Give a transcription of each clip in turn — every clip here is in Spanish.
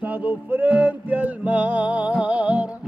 frente al mar.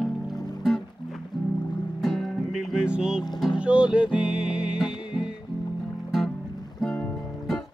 Mil besos yo le di.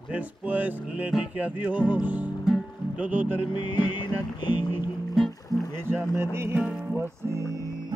Después le dije adiós, todo termina aquí. Y ella me dijo así.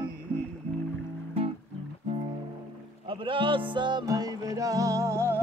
Abrázame y verás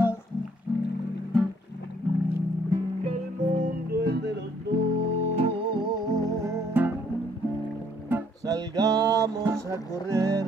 Salgamos a correr,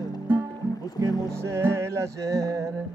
busquemos el ayer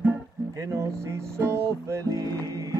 que nos hizo feliz.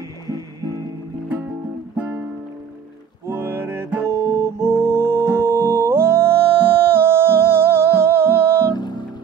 Puerto Montt,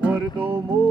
Puerto Montt,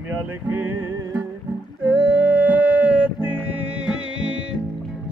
me alejé de ti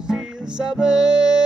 sin saber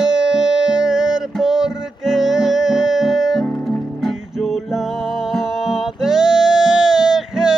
la dejé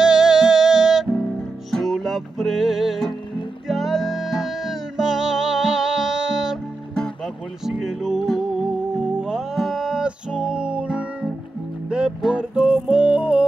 sola frente al mar bajo el cielo azul de Puerto Montt.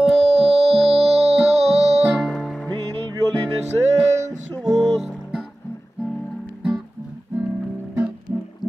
Mil violines en su voz.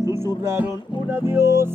Susurraron un adiós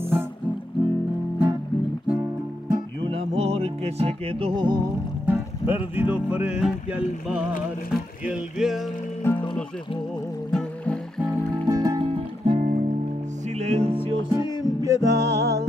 amor que se quedó perdido frente al mar y el viento lo dejó. Silencio sin piedad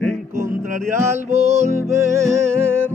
encontraré al volver,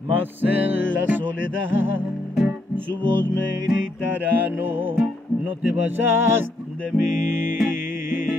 mas en la soledad su voz me gritará, no, no te vayas de mí.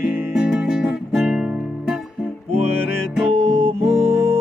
Puerto Montt,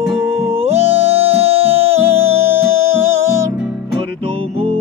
Puerto Montt,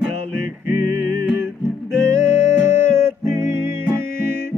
me alejé de ti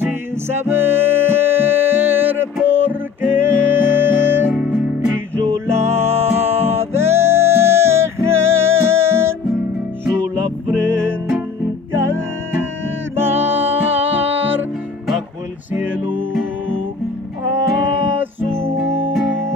sin saber cielo.